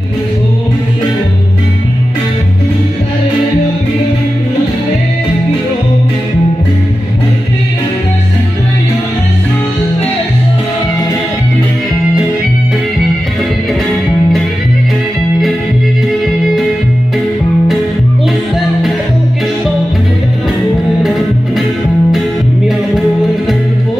Thank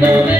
know